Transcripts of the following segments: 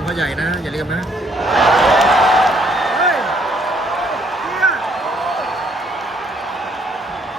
อพ่อใหญ่นะ อย่าลืมนะเฮ้ยเฮีย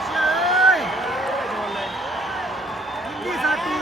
เชยมินนี่ซาตู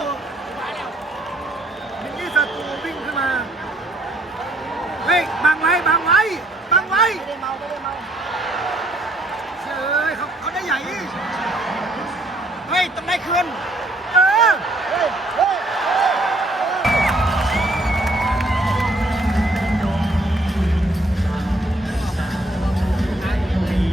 มินนี่ซาตูวิ่งขึ้นมา เฮ้ยบัง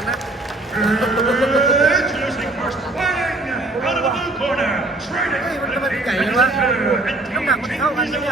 China. Introducing first swing out of the blue corner, trading for the team and team results.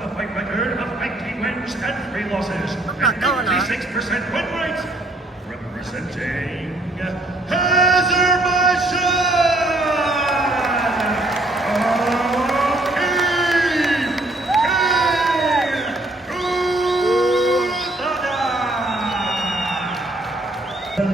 The fight record of 19 wins and 3 losses, and 56% win rate.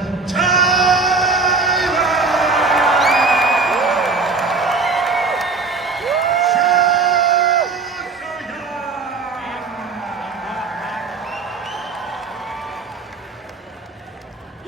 King Thailand!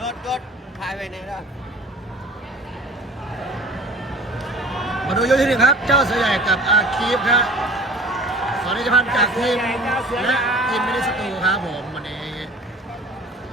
ยศยศพายไปไหนแล้วมาดูยกที่หนึ่งครับ เจ้าเสือใหญ่กับอาคีฟครับสอนนิจพันธ์จากทีมและทีมไมินิสตูครับผมวันนี้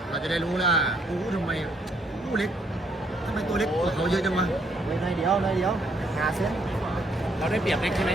เราจะได้รู้ว่าโอ้หทำไม ผู้เล็กทำไมตัวเล็กกว่าเขาเยอะจังวะเฮ้ยนายเดียวนายเดียวหาเส้นเราได้เปรียบเล็กใช่ไหม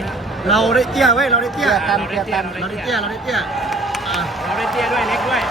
เราได้เตี้ยเว้ยเราได้เตี้ยเตี้ย ตันเตี้ยตันเราได้เตี้ยเราได้เตี้ยอะเราได้เตี้ยด้วยเล็กด้วย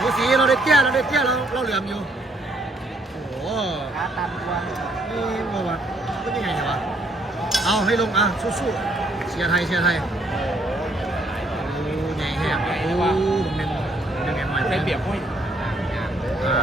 ดูสีเราได้เตี้ยเราได้เตี้ยเราเราเหลื่อมอยู่ โอ้โหขาตันกว่านี่งงวะก็ยังไงเนี่ยวะ เอาให้ลงอะสู้ๆเชียร์ไทยเชียร์ไทยโอ้ใหญ่แฮะโอ้ผมหนึ่งผมหนึ่งแอนใหม่ได้เปรียบห้วย อ่า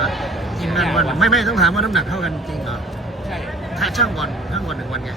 ทีมงานวันไม่ไม่ต้องถามว่าน้ำหนักเท่ากันจริงเหรอใช่ถ้าช่างก่อนช่างก่อนหนึ่งวันไง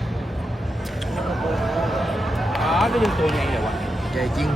อ๋อไม่ยังตัวใหญ่เลยวะใหญ่จริง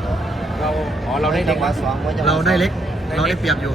เราอ๋อเราได้เล็กจังหวะสองว้จังหวะเราได้เล็กได้เราเล็ได้กเปรียบอยู่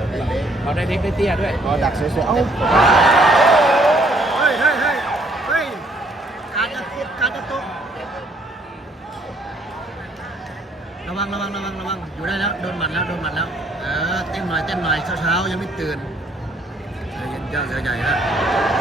เราได้เล็กได้เตี้ยด้วยรอดักสวยๆเอ้าเฮ้ยเฮ้ยเฮ้ยเฮ้ยการจะตกการจะตกระวังระวังระวังระวังอยู่ได้แล้วโดนหมัดแล้วโดนหมัดแล้วเออเต้นหน่อยเต้นหน่อยเช้าเช้าๆยังไม่ตื่นใจเย็นเจ้าเสือใหญ่ฮะ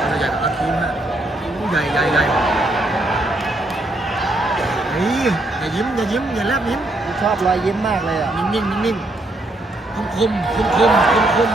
เสือใหญ่กับอาคีมฮะโอ้ใหญ่ใหญ่ใหญ่เฮ้ยอย่ายิ้มอย่ายิ้มอย่าแลบยิ้มกูชอบรอยยิ้มมากเลยอะ นิ่งนิ่งนิ่งนิ่งคมคมคมคมคม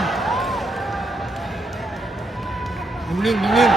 คมนิ่งนิ่งนิ่ง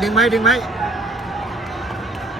ดึงไหมดึงไหม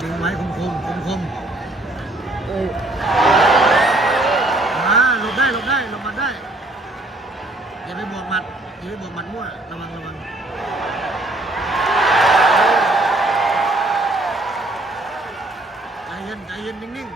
ดึงไหมคมคมคมคมเอ้ยอ่ ยังไม่บวกมันมั่วระวังระวังใจเย็นใจเย็นนิ่ง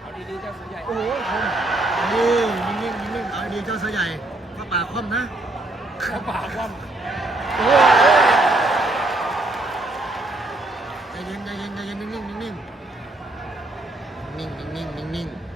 เอาดีๆเจ้าเสือใหญ่โอ้โหนิ่งๆนิ่งๆเอาดีเจ้าเสือใหญ่ข้าป่าคว่ำนะข้าปากว่ำใจเย็นใจเย็นใจเย็นนิ่งๆนิ่งๆนิ่งๆนิ่งๆ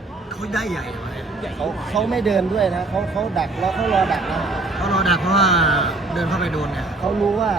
เขาได้ใหญ่มาเลยเขาเขาไม่เดินด้วยนะเขาเขาดักแล้วเขารอดักนะเขารอดักเพราะว่าเดินเข้าไปโดนไงเขารู้ว่า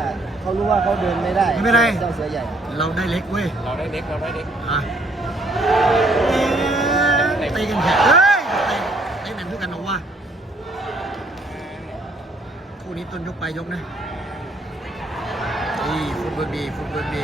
เขารู้ว่าเขาเดินไม่ได้ไม่เป็นไร เจ้าเสือใหญ่เราได้เล็กเว้ยเราได้เล็กเราได้เล็กอะเตะกันแขกเฮ้ยเตะเตะหนังด้วยกันเหรอวะคู่นี้ต้นยกไปยกนะอีฟุตเบิร์ดีฟุตเบิร์ดี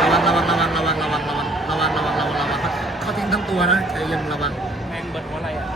ระวังระวังระวังระวังระวังระวังระวังระวังระวังระวัง เขาทิ้งทั้งตัวนะใจเย็นระวังแมงเบิดหัวอะไรอะ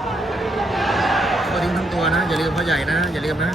เขาทิ้งทั้งตัวนะ อย่าลืมเขาใหญ่นะ อย่าลืมนะ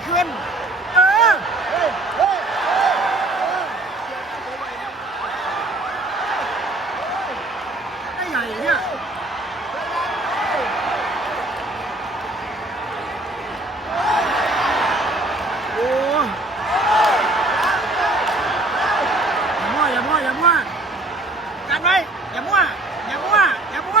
ันไว้ อย่ามั่ว อย่ามั่ว อย่ามั่ว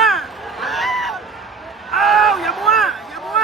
อ้าวอย่ามั่ว อย่ามั่ว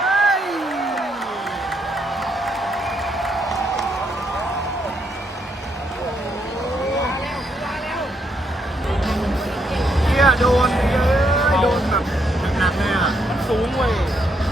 เฮ้ยเฮียโดนเยอะโดนแบบหนักเลยอะ มันสูงเว้ย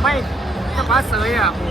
ไม่จะพาเสยอะ โอ้โห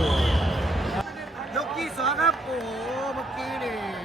ยกที่สองครับ โอ้โห เมื่อกี้นี่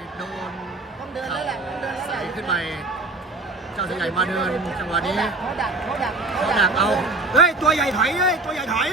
ดินแล้วแหละต้องเดินแล้วใสแหละขึ้นไป เจ้าเสือใหญ่มาเดินจังหวะนี้เขาดักเขาดักเขาดักเอาเฮ้ยตัวใหญ่ถอยเฮ้ยตัวใหญ่ถอย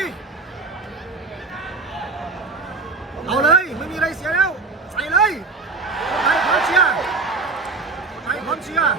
เอาเลยไม่มีอะไรเสียแล้ว ใส่เลยไทยพร้อมเชียร์ไทยพร้อมเชียร์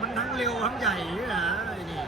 มันทั้งเร็วทั้งใหญ่นี่นะไอ้นี่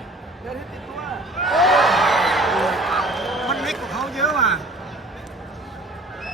มันเล็กกว่าเขาเยอะว่ะ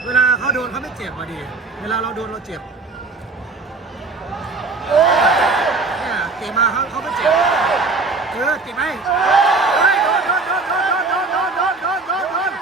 เวลาเขาโดนเขาไม่เจ็บมาดิเวลาเราโดนเราเจ็บ เนี่ยเตะมาเขาเขาไม่เจ็บ เออ ติดไหมเฮ้ยโดนโดนโดนโดนโดนโดนโดนโดนโดน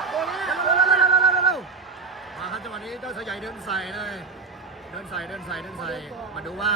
โดนโดนมาครับจังหวะนี้เจ้าเสือใหญ่เดินใส่เลย เดินใส่เดินใส่เดินใส่ มาดูว่า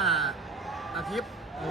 อาทิตย์โอ้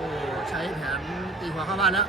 ใช้แผนตีหัวเข้าบ้านแล้ว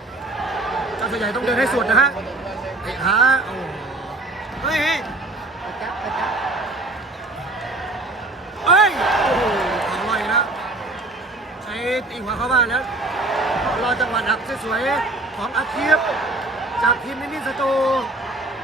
เจ้าเสือใหญ่ต้องเดินให้สุดนะฮะเตะขาโอ้เฮ้ยเฮ้ยจับจับเฮ้ยโอ้เขาลอยนะใช้ตีหัวเข้าบ้านแล้วรอจังหวะดักสวยๆ ของอาทิตย์จากทีมมินิสตู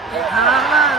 เตะขาข้างล่าง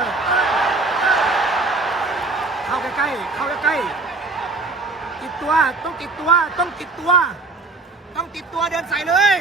เข้าใกล้ๆเข้าใกล้ๆติดตัวต้องติดตัวต้องติดตัว ต้องติดตัวเดินใส่เลย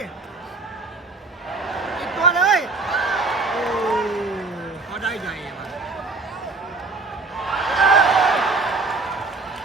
ติดตัวเลยโอ้เขาได้ใหญ่ว่ะ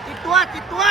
ติดตัวติดตัว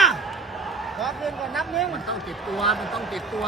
ขอคืนก่อนนับหนึงมันต้องติดตัวมันต้องติดตัว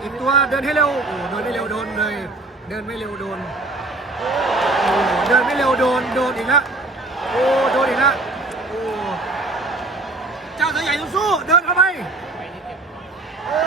ติดตัวเดินให้เร็วโอ้เดินไม่เร็วโดนเลย เดินไม่เร็วโดนโอ้เดินไม่เร็วโดนโดนอีกแล้วโอ้โดนอีกแล้วโอ้เจ้าเสือใหญ่สู้ๆเดินเข้าไปโอ้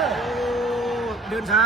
เดินช้า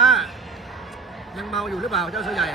ยังเมาอยู่หรือเปล่าเจ้าเสือใหญ่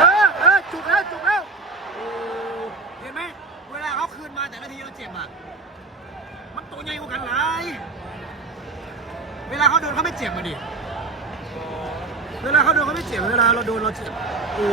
เออเออจุกแล้วจุกแล้วโอ้เห็นไหมเวลาเขาคืนมาแต่ละทีเราเจ็บอะมันตัวใหญ่กว่ากันหลายเวลาเขาโดนเขาไม่เจ็บมาดิ เวลาเขาโดนเขาไม่เจ็บเวลาเราโดนเราเจ็บโอ้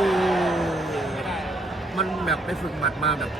มันแบบไปฝึกหมัดมาแบบ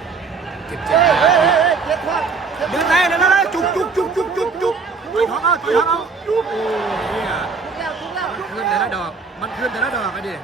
เจ็บเจ็บเฮ้ยเฮ้ยเฮ้ยเจ็บท้องเจ็บเดินไปเดินไปจุกจุกจุกจุกจุกจุกต่อยท้องเอาต่อยท้องเอาโอ้เนี่ยทุกแล้วทุกแล้วมันคืนแต่ละดอก มันคืนแต่ละดอกอะดิ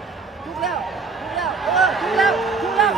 ทุกแล้วทุกแล้วเออทุกแล้วทุกแล้ว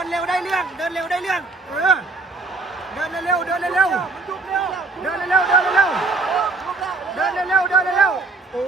ินเร็วได้เรื่อง เดินเร็วได้เรื่อง เออ เดินเร็วเดินเร็ว มันเร็ว เดินเร็วเดินเร็ว เดินเร็วเดินเร็ว โอ้